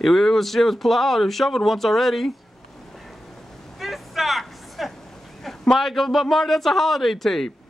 It, it was it was plowed. It was shoveled once already. This sucks. Michael, but Mark, that's a holiday tape.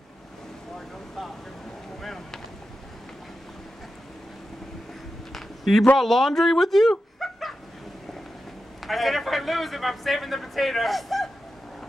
You brought laundry with you? I said if I lose him, I'm saving the potatoes.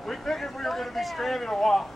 We figured we were going to be stranded a while.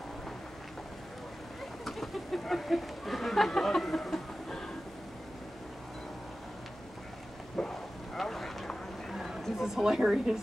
This is hilarious.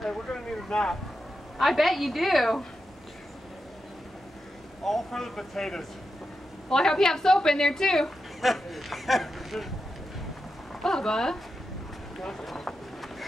Hey, we're going to need a nap. I bet you do. All for the potatoes. Well, I hope you have soap in there too. Bubba.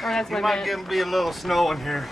Or that's You might get be a little snow in here.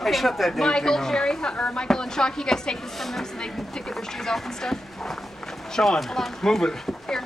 Hey, shut that damn Michael, thing. Jerry, or Michael and Sean, can you guys take this from them so they can get their shoes off and stuff? Sean, move it. Here,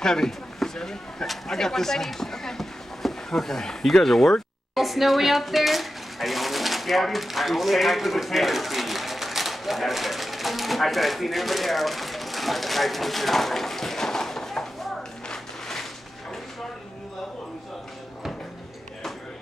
Heavy. I take got one this. side thing. each. Okay. Okay. You guys are working. A little snowy out there. I only, Gabby, I we only saved type the the potatoes. potatoes. That's it. I said I've seen everybody else. I typed the potatoes.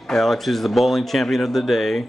Alex is the bowling champion of the day.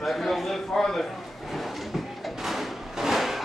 Let me live farther.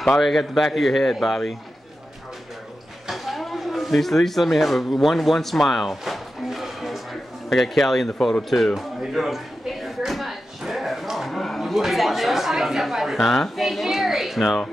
Bobby, I got the back of your head, Bobby. At least, at least let me have a one one smile. I got Callie in the photo too. How you doing? Thank you very much. Yeah, no, no. Huh? Hey, Jerry. No.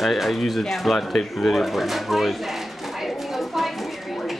I, I use it a lot to tape the video, but voice. I see those pipes, Jerry.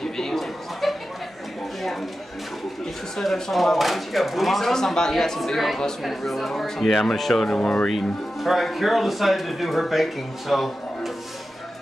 She said there's something about, Mom something about you had some video of us when we were over or something. Yeah, I'm gonna show it when we're eating. All right, Carol decided to do her baking, so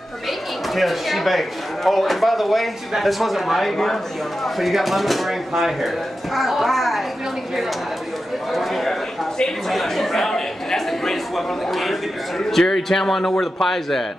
For baking. yeah, she baked. Oh, and by the way, this wasn't my idea, so you got lemon meringue pie here. Oh, oh, we don't need to hear about that. David's gonna it, that's the greatest weapon on the game. Jerry, tell him I know where the pie's at.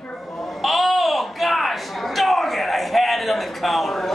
Oh gosh, dog it! I had it on the counter.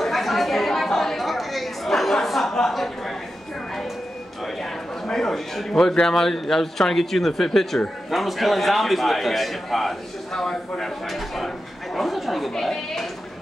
Tomatoes, you said you What, Grandma? I was trying to get you in the fit picture. Grandma's killing zombies with us. This is how I put it. Grandma's not trying to get by.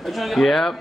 Are you trying to get Yep.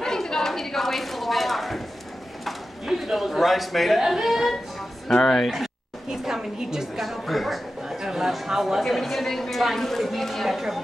I think the dogs need to go waste a little bit. The rice made it. All right. He's coming, he just got home from work. How was Okay, when you get a minute, Mary, Fine, he you gonna got trouble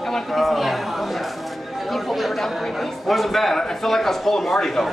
I want to put these in the oven. Uh, you it down for me. Wasn't bad. I feel like I was pulling Marty though.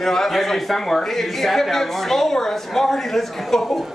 You know, I You gotta do. It, You it sat kept down getting slower. I said, Marty, let's go.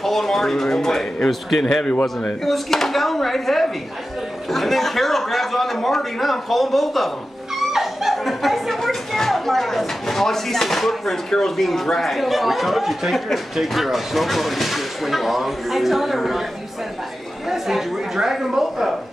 Pulling Marty the whole way. It was getting heavy, wasn't It it? was getting downright heavy. And then Carol grabs on to Marty, now I'm pulling both of them. I said, where's Carol? Marty goes, All I see is some footprints, Carol's being dragged. We told you, take your, take your uh, snowboard, you should swing along. I told her what you said about it. Yes, we dragged them both up.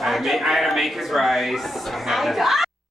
I, I had to make his rice. I had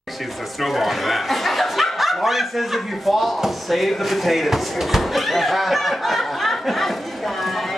to, she's a snowball to that. Marty says if you fall, I'll save the potatoes.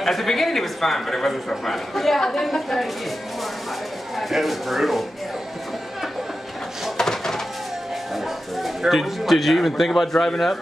At the beginning it was fun, but it wasn't so fun. Yeah, then we started getting more hot. It was brutal. Did, did you even think about driving up?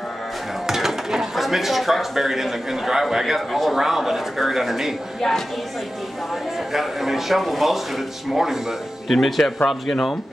Because Mitch's truck's buried in the, in the driveway. I got it all around, but it's buried underneath. Yeah, he's like, he got it. Got, I mean, shoveled most of it this morning, but Did Mitch have problems getting home?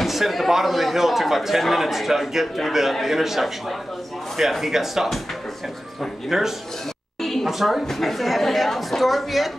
he said at the bottom of the hill, it took about 10 minutes to get through the, the intersection. Yeah, he got stuck. There's, I'm sorry? Storm yet?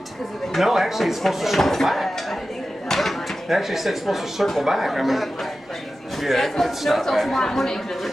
No, actually, it's supposed to circle back. They actually said it's supposed to circle back. I mean, yeah, it's No, not till bad.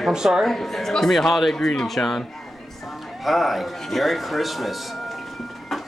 Tomorrow morning. I'm sorry? Give me a holiday greeting, Sean. Hi, Merry Christmas.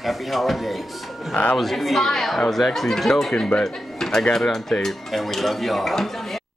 Happy holidays. I was I was actually joking, but I got it on tape. And we love you all.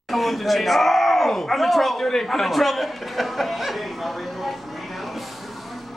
Oh! I'm in trouble. I'm in trouble.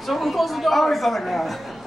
Someone close the door. Oh, he's on the ground.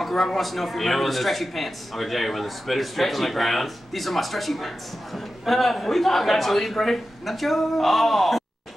Uncle Robert wants to know if you You know remember when the this- stretchy pants. Uncle Jerry, when the spitter's stripped on the ground. These are my stretchy pants. Uh, we talking about you, Libre? Nacho. Oh. I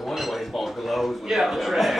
wonder why he's called glows. Yeah, that's right.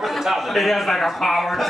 We're the top He has like a power to it.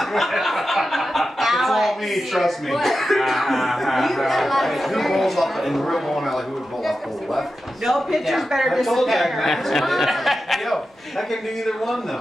It's all me, trust me. Uh, Who rolled bowls off in the real bowling alley, who would bowl off the left? No pictures better I told you, disappear. man. Yo, I can do either one though.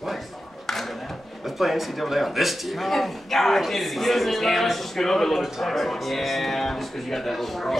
What? Let's play NCAA on this team. Oh, God, Damn, let's just go over a little time. Yeah, just because you got that little bro.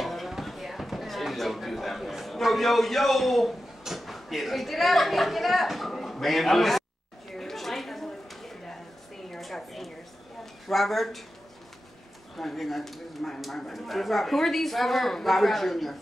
Yo, yo, yo! Pick it up, pick it up. Man, Senior, I got seniors. Robert. My, uh, my, my, my. Who are these from? Robert Junior.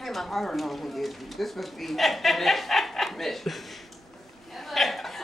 Hey, Mom. I don't know who he is. This must be. Mitch.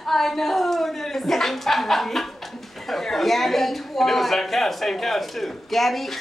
I know, that is so funny. Gabby. It was that couch, same couch too. Gabby,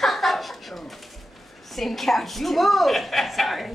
Same couch. you move. Sorry.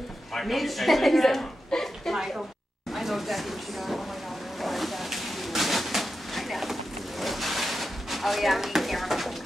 Mitch. Michael. I know exactly what you got. Oh my god, I know exactly. I know. Oh yeah, me and Cameron are coming.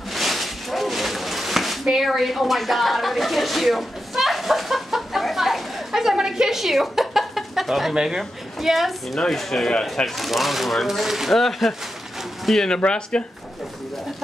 Mary, oh my god, I'm gonna kiss you. I said I'm gonna kiss you. Coffee maker? Yes. You know you should have got Texas Longhorns. Uh, you in Nebraska?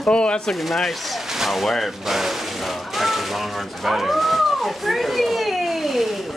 Oh, that's looking nice. I'll wear it, but you know, Texas Longhorns better. Oh, pretty.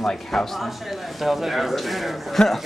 Like house thing. What the hell is that?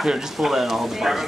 Here, just pull that and I'll hold the box.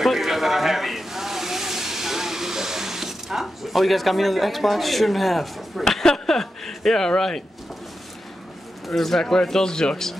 Oh, you guys got me on the Xbox? Shouldn't have. yeah, right. We're back where those jokes.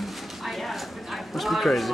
Must be crazy.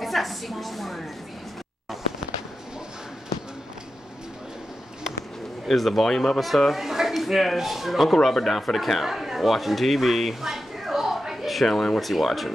It's not super Is the volume up and stuff? Yeah, Uncle Robert down for the count. Watching TV. Chilling. What's he watching?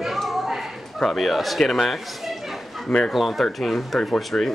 Probably uh, Skinamax. Miracle on 13, 34th Street.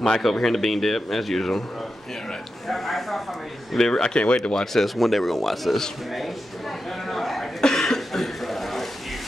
Mike over here in the bean dip, as usual. Yeah, right. I can't wait to watch this. One day we're gonna watch this.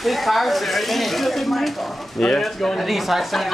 His car's spinning. Yeah. I think he's high center.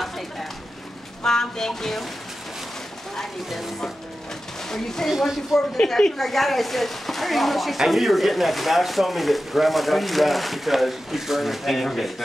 Mom, thank you. I need this. When you said once before, but then after I got it, I said, I don't even know what she I knew you were getting that, because Alex told me that grandma got you that because you keep burning pancakes.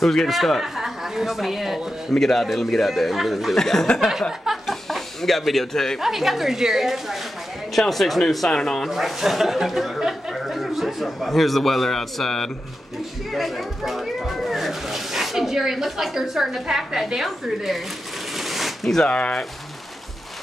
Who's getting stuck? Nobody is. Let me get out there. Let me get out there. we got. videotape. I think got through Jerry. Channel 6 News signing on. Here's the weather outside. And Jerry, it looks like they're starting to pack that down through there. He's alright.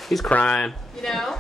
He's crying. You know?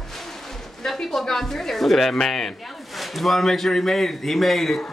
Enough people have gone through there. Look at that man. Down in front. Just want to make sure he made it. He made it.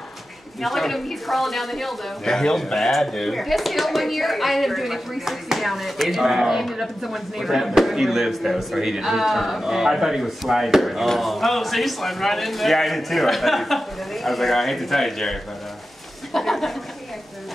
Now look at him, he's crawling down the hill though. The hill's bad, dude. This hill one year, I ended up doing a 360 down it. It's and bad. Ended up in someone's neighborhood. He lives there, so he didn't. Oh, okay. I thought he was sliding. but he was- Oh, so you slid right in there? Yeah, I did too. I, thought I was like, I hate to tell you, Jerry, but uh,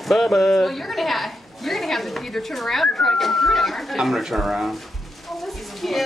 Well, you're gonna have, you're gonna have to either turn around or try to get through there, aren't you? I'm gonna turn around. Oh, this is cute.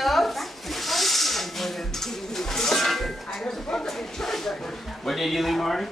What did you leave, Marty?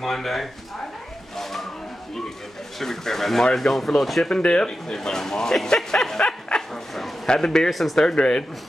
Monday. Should be clear by then. Marty's going for a little chip and dip. Clear by tomorrow. Had the beer since third grade.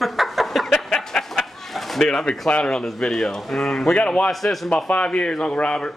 Dude, I've been clowning on this video. Mm-hmm. We gotta watch this in about five years, Uncle Robert.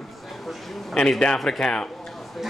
And he's down for the count.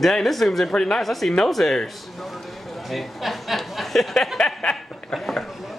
Dang, this zooms in pretty nice. I see nose hairs.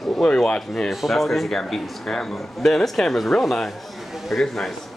what are we watching here? That's because he game? got beaten scrambling. Damn, this camera's real nice. It is nice.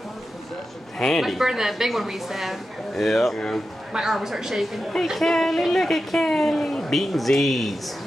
Handy. Much better than that big one we used to have. Yep. Yeah. My arm would start shaking. Hey, Callie, look at Callie. Beating Z's.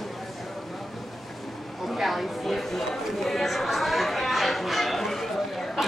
Galleys.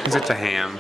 He's such a ham.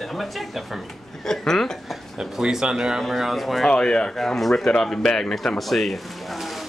I'm gonna check that from you. Hmm? The police Under Armour I was wearing. Oh, yeah. I'm gonna rip that off your bag next time I see you.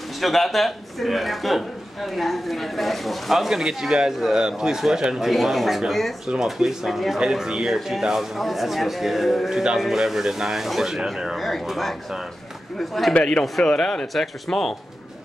You still got that? Yeah. Good. I was gonna get you guys a uh, police watch. I didn't do one. I was gonna. This is my police song. Headed to the year 2000. That smells good. 2000, whatever it is, nine. I wore the Under Armour one all the time. Too bad you don't fill it out and it's extra small.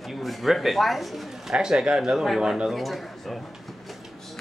You would rip it. Actually, I got another one. You want another one?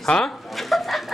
Huh?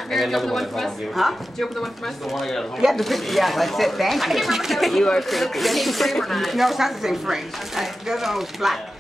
Mary, did you open the one from us? Huh? Did you open the one from us? The one I got at home. Yeah, the picture, yeah, I said, thank I can't you. remember You are it was the same frame or not. No, it's not the same frame. Uh, The other one was black.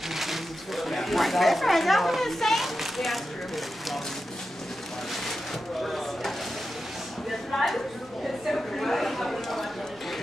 Right, That's right, that one is the same. Yeah, that's.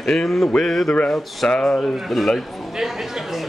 And the weather outside is delightful.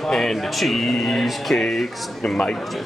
And the cheesecake's mighty.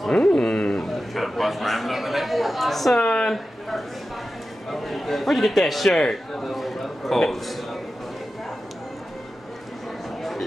Mmm. Trying to bust rhymes over there. Son, where'd you get that shirt? Pose.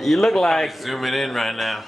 You look like, Zooming in right now.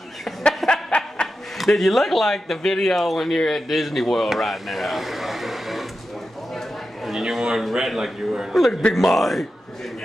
dude, you look like the video when you're at Disney World right now. And you're wearing red like you were. Look Big Mike.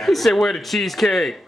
He said, where the cheesecake?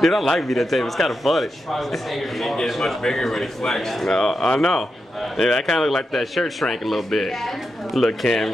Dude, I like videotape. It's kind of funny. He gets much bigger when he flexed. No, I know. Yeah, I kind of look like that shirt shrank a little bit. Look, Cam.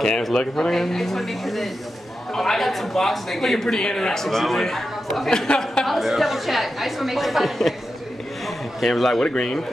Cam's looking for I them. Just wanna make sure that. Oh, I got some boxes they Looking gave pretty anorexic today. Okay, I'll just double check. I just wanna make sure that. Cam's like, what a green.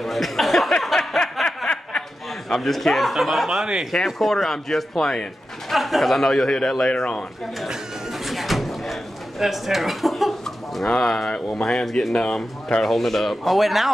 I'm just kidding. My money. Camcorder, I'm just playing. Because I know you'll hear that later on. That's terrible. All right, well, my hand's getting numb. Tired of holding it up. Oh, wait, now